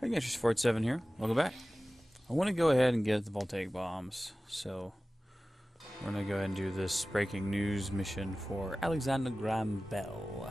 Hey guys, just Fort 7 here. Welcome back. I want to go ahead and get the voltaic bombs, so we're going to go ahead and do this breaking news mission for Alexander Graham Bell.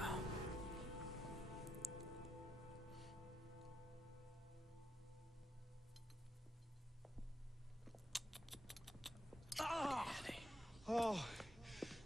Oh,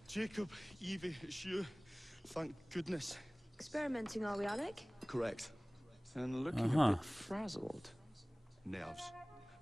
Jacob, Evie, it's you. Thank goodness. Experimenting, are we, Alec? Correct. And looking Uh-huh. a bit frazzled. Nerves.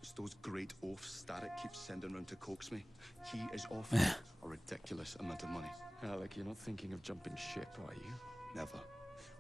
It's those great oafs Starrick keeps sending round to coax me. He is offering a ridiculous amount of money. Alec, you're not thinking of jumping ship, are you? Never.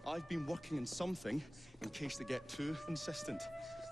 I've been working on something in case they get too insistent.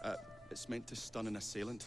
Uh, it's meant to stun an assailant,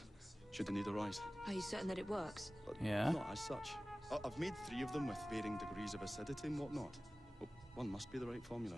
should the need arise. Are you certain that it works? But Yeah. Not as such. I- I've made three of them with varying degrees of acidity and whatnot. Well, one must be the right formula.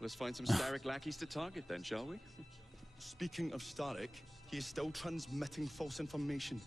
Let's find some Starrick lackeys to target then, shall we? Speaking of Starrick, he is still transmitting false information.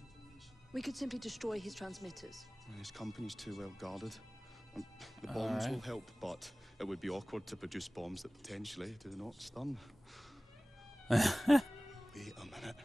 We could simply destroy his transmitters. His company's too well guarded. And the bombs Alright. will help, but it would be awkward to produce bombs that potentially do not stun. Wait a minute.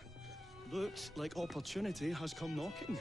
Looks like opportunity has come knocking.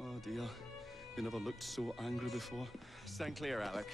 Oh dear. You never looked so angry before. Stand clear, Alec.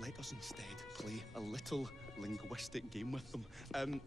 Let us instead play a little linguistic game with them. Um,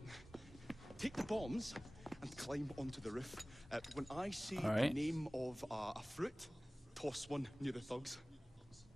take the bombs and climb onto the roof. Uh, when I say All right. the name of uh, a fruit, toss one near the thugs.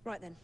Right then.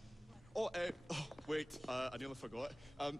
Oh, uh, oh wait, uh, I nearly forgot. Um,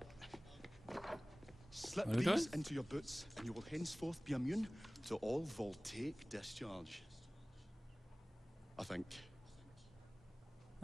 slip What are we these doing? into your boots, and you will henceforth be immune to all voltaic discharge. I think.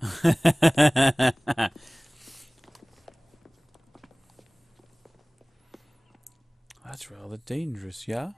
That's rather dangerous, yeah?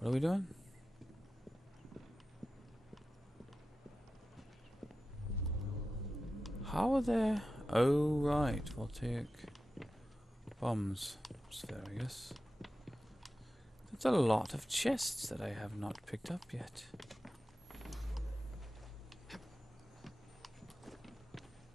What are we doing? How are there... Oh, right. Voltaic bombs. That's fair, I guess. That's a lot of chests that I have not picked up yet.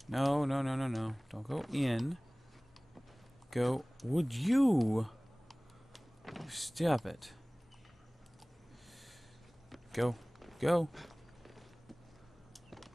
No, no, no, no, no. Don't go in. Go. Would you... Stop it. Go. Go.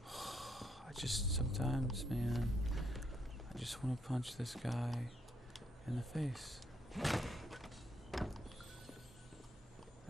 I just sometimes, man, I just want to punch this guy in the face.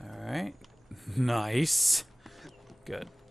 Alright. nice. Good. Good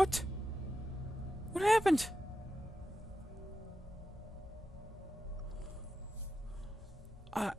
What? What happened? I.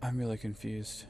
I'm really confused.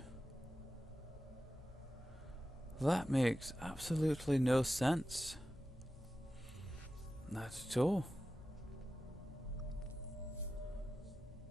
That makes absolutely no sense. Not at all.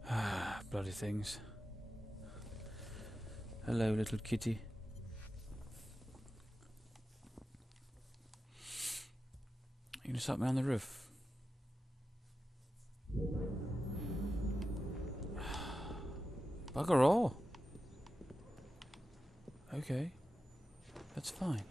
Ah, bloody things. Hello, little kitty. Stop me on the roof. Bugger all. Okay. That's fine.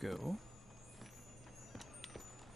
Go.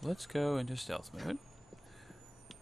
Let's go into stealth mode.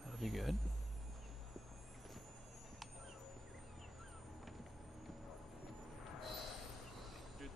That'll be. Good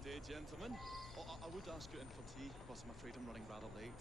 day, gentlemen. Oh, I, I would ask you in for tea, but I'm afraid I'm running rather late.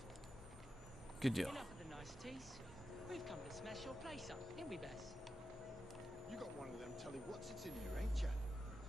Good deal. enough of the niceties. We've come to smash your place up, ain't we, Bess? You got one of them telly what's it's in here, ain't ya?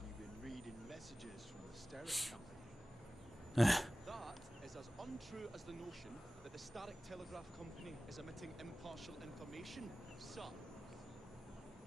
You've been reading messages from the Starrick Company. That is as untrue as the notion that the Starrick Telegraph Company is emitting impartial information, sir.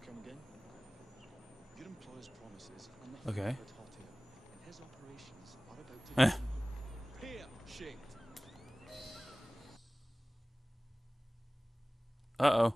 Come again? Your employer's promises are nothing Okay. but hot air, and his operations are about to pear-shaped. Uh oh.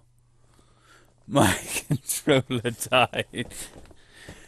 My controller died.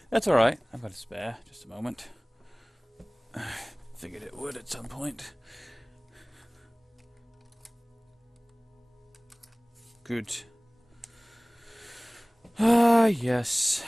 That's alright. I've got a spare. Just a moment. Figured it would at some point. Good. Ah, yes.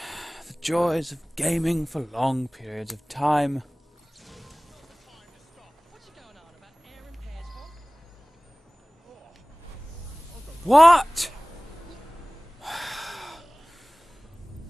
The joys of gaming for long periods of time. What?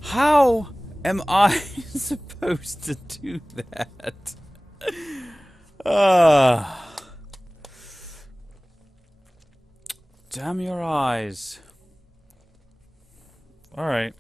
How am I supposed to do that? Ah. Damn your eyes. Alright.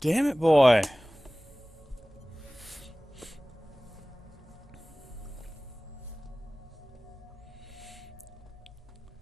Damn it, boy.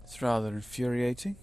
It's rather infuriating.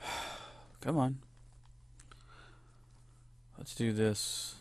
Come on. Let's do this.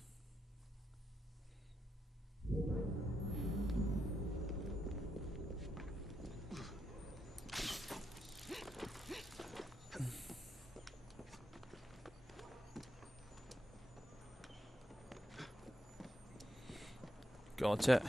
Got it.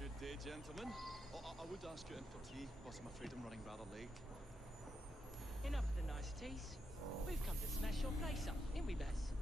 Good day, gentlemen. Oh, I, I would ask you in for tea, but I'm afraid I'm running rather late. Enough of the niceties. We've come to smash your place up, ain't we, Bess?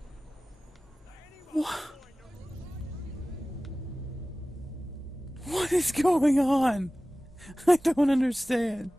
What is going on? I don't understand.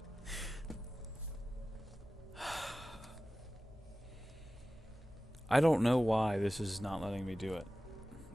I don't know why this is not letting me do it.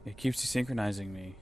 It keeps desynchronizing me.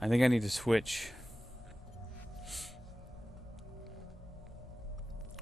I think I need to switch.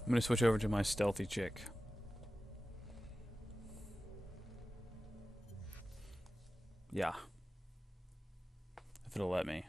I'm gonna switch over to my stealthy chick. Yeah. If it'll let me.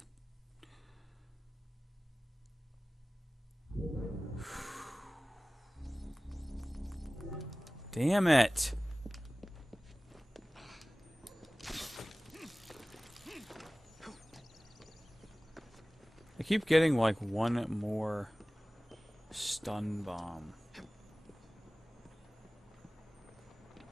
Damn it. Keep getting like one more stun bomb.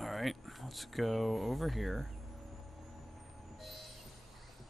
Alright, let's go over here.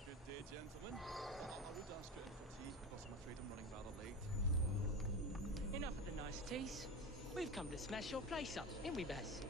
Good day, gentlemen. I, I would ask you in for tea, but I'm afraid I'm running rather late. Enough of the niceties. We've come to smash your place up, ain't we, Bess?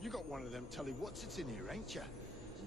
You got one of them telly what's it's in here, ain't you?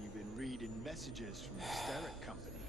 You've been reading messages from the Starrick Company.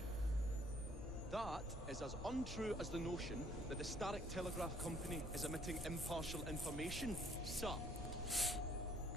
That is as untrue as the notion that the Starrick Telegraph Company is emitting impartial information, sir.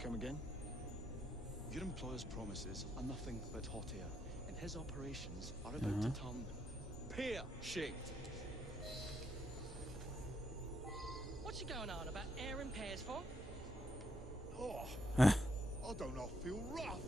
Come again? Your employer's promises are nothing but hot air, and his operations are about mm-hmm. to turn pear-shaped. What's going on about Aaron Pears for? Oh, I don't know, feel rough.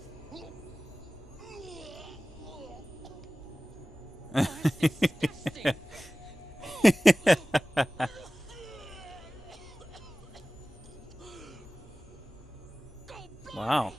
Wow.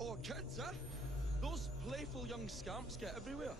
Oh, kids, eh? Those playful young scamps get everywhere.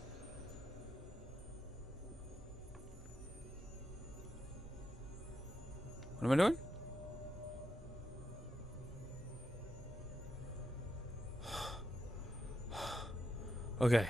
What am I doing? okay.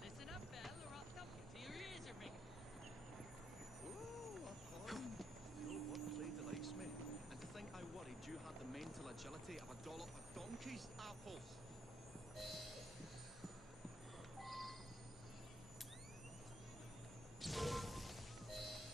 Listen up, Bell, or I'll thump you till your ears are ringing. Oh, Your wordplay delights me. And to think I worried you had the mental agility of a dollop of donkey's apples.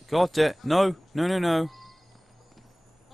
Got it. No, no, no, no.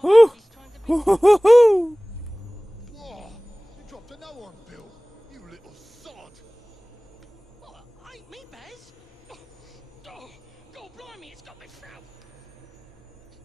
Whew. he's trying to be... Hoo-hoo-hoo-hoo. Whoa, you dropped a no on Bill. You little sod. Oh, ain't me, Bess. Oh, oh, God blimey, it's got me.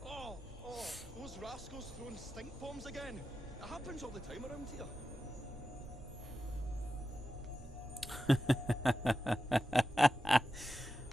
Oh, oh, those rascals throwing stink bombs again. It happens all the time around here.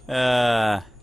Uh,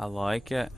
I like it.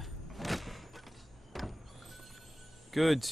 Good.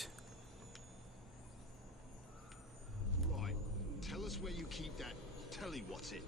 Right, tell us us where you keep that telly what's it.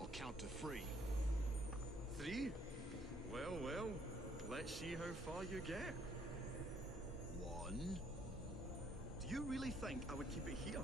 I'll count to three. Three? Well, well, let's see how far you get. One. Do you really think I would keep it here?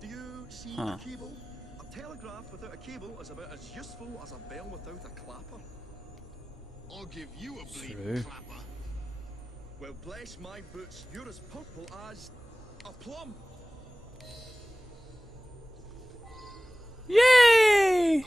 Do you see Huh. the cable? A telegraph without a cable is about as useful as a bell without a clapper. I'll give you a bleeding True. clapper. Well, bless my boots, you're as purple as a plum. Yay!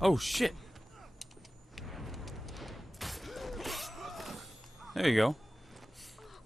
Oh shit. There you go.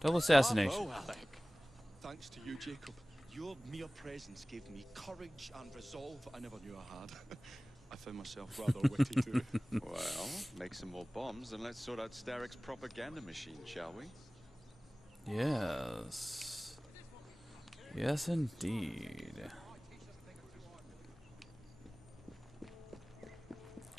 Double assassination. Bravo, Alec. Thanks to you, Jacob. Your mere presence gave me courage and resolve I never knew I had. I found myself rather witty too. Well, make some more bombs and let's sort out Starrick's propaganda machine, shall we? Yes. Yes, indeed.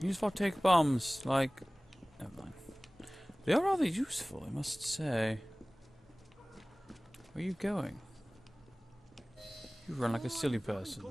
Use voltaic bombs, like... Never mind. They are rather useful, I must say. Where are you going? You run like a silly person.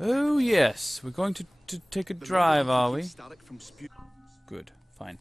Oh yes, we're going to, to take a drive, are we? Starrick from spew- Good, fine.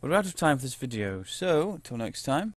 We're out of time for this video, so, until next time,